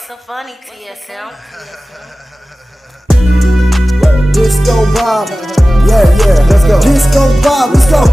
What's so funny, TSM? Disco Bob. Yeah, yeah. Let's go. Disco Bob. Let's go.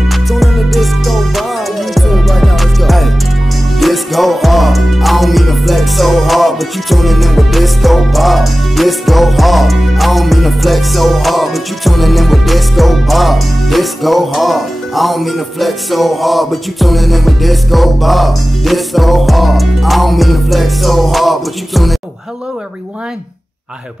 Tune in to Disco Bob. YouTube right now. Let's go. Hey. Disco hard. I don't mean to flex so hard, but you tuning in with Disco Bob. Disco hard. I don't mean to flex so hard, but you tuning in with Disco Bob. Disco hard. I don't mean to flex so hard, but you tuning in with Disco Bob. Disco hard. I don't mean to flex so hard, but you tuning. Oh, hello everyone. I hope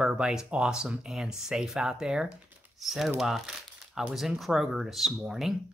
everybody's awesome and safe out there. So, uh, I was in Kroger this morning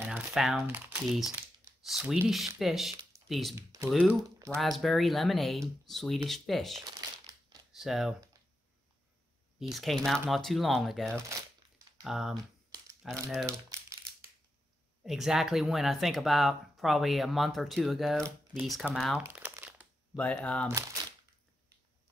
and I found these Swedish fish, these blue raspberry lemonade Swedish fish. So, these came out not too long ago. Um, I don't know exactly when. I think about probably a month or two ago these come out. But um,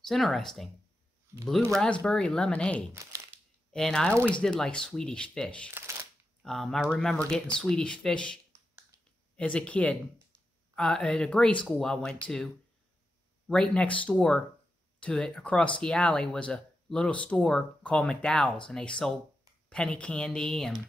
it's interesting. Blue raspberry lemonade. And I always did like Swedish fish. Um, I remember getting Swedish fish as a kid uh, at a grade school I went to. Right next door to it, across the alley, was a little store called McDowell's, and they sold penny candy and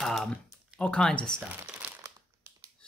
um, all kinds of stuff.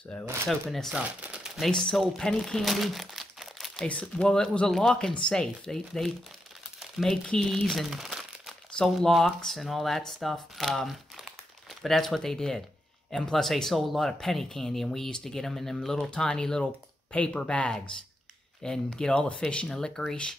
So let's open this up. They sold penny candy. They well, it was a lock and safe. They they made keys and sold locks and all that stuff. Um, but that's what they did. And plus, they sold a lot of penny candy, and we used to get them in them little tiny little paper bags and get all the fish and the licorice.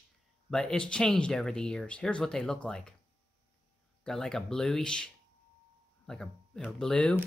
But it's changed over the years. Here's what they look like. Got like a bluish, like a, a blue.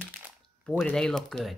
Boy, do they look good.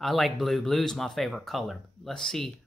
I like blue. Blue's my favorite color. Let's see.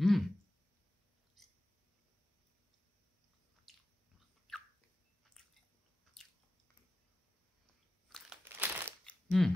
Mmm. Mmm.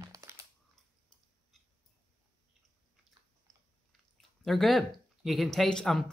They're good. You can taste, I'm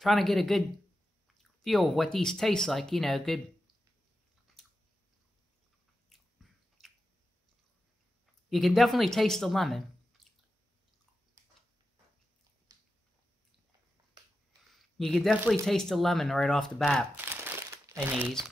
trying to get a good feel of what these taste like, you know, good. You can definitely taste the lemon. You can definitely taste the lemon right off the bat in these.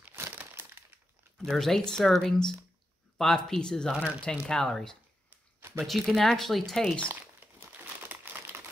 There's eight servings, five pieces, 110 calories. But you can actually taste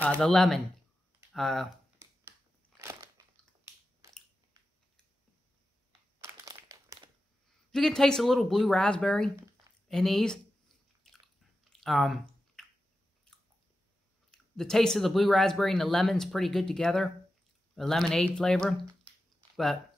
uh, the lemon. Uh, you can taste a little blue raspberry in these. Um, the taste of the blue raspberry and the lemon's pretty good together. The lemonade flavor. But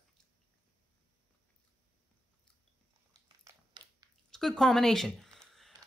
it's a good combination.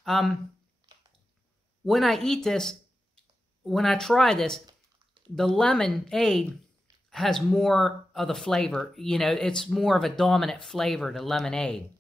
Um, when I eat this, when I try this, the lemonade has more of the flavor. You know, it's more of a dominant flavor to lemonade.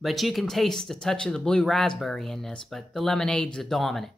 But you can taste the touch of the blue raspberry in this, but the lemonade's a dominant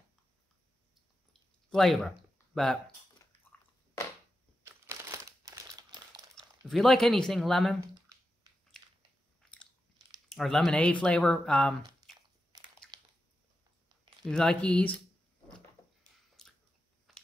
flavor. But if you like anything lemon or lemonade flavor, um, you like these,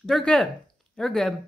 they're good. They're good.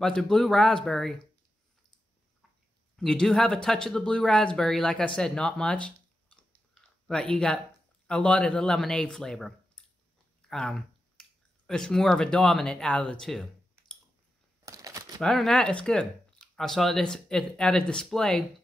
But the blue raspberry, you do have a touch of the blue raspberry. Like I said, not much. But you got a lot of the lemonade flavor. Um, it's more of a dominant out of the two. But other than that, it's good. I saw this at a display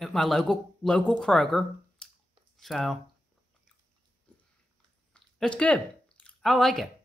at my local local Kroger. So, it's good. I like it.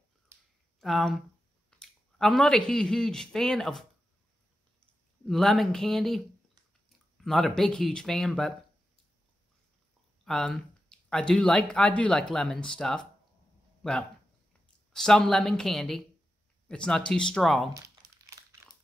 Um, I'm not a huge, fan of lemon candy. Not a big, huge fan, but um, I do like I do like lemon stuff. Well, some lemon candy. It's not too strong,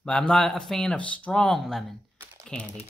but I'm not a fan of strong lemon candy.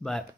But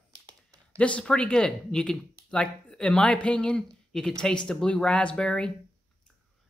this is pretty good. You can like, in my opinion, you could taste the blue raspberry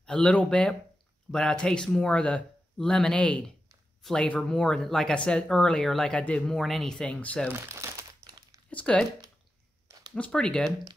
a little bit, but I taste more of the lemonade flavor more than, like I said earlier, like I did more than anything. So it's good. It's pretty good.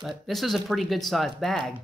But this is a pretty good sized bag.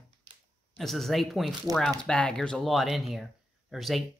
This is 8.4 ounce bag. There's a lot in here. There's eight,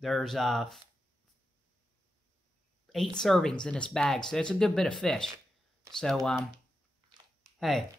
there's uh, eight servings in this bag. So it's a good bit of fish. So, um, hey,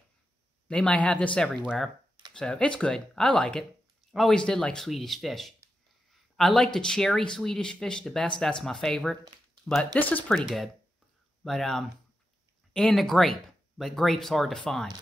they might have this everywhere. So it's good. I like it. I always did like Swedish fish. I like the cherry Swedish fish the best. That's my favorite. But this is pretty good. But, um, and the grape. But grape's hard to find.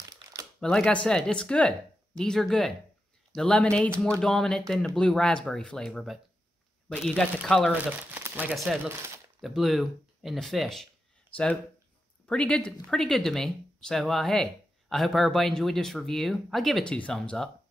But like I said, it's good. These are good. The lemonade's more dominant than the blue raspberry flavor, but but you got the color of the, like I said, look, the blue in the fish. So pretty good, pretty good to me. So uh, hey, I hope everybody enjoyed this review. I'll give it two thumbs up.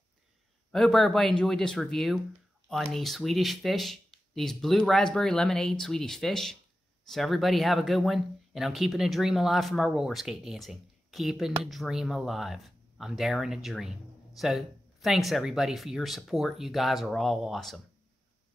I hope everybody enjoyed this review on these Swedish fish, these blue raspberry lemonade Swedish fish. So everybody have a good one, and I'm keeping a dream alive from our roller skate dancing. Keeping the dream alive. I'm daring a dream. So thanks everybody for your support. You guys are all awesome.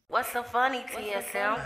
What's so funny, TSM?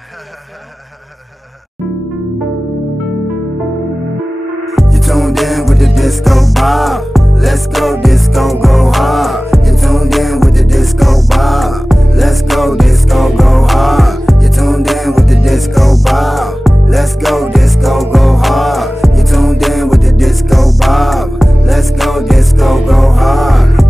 You tuned in with the disco bob. Let's go, disco, go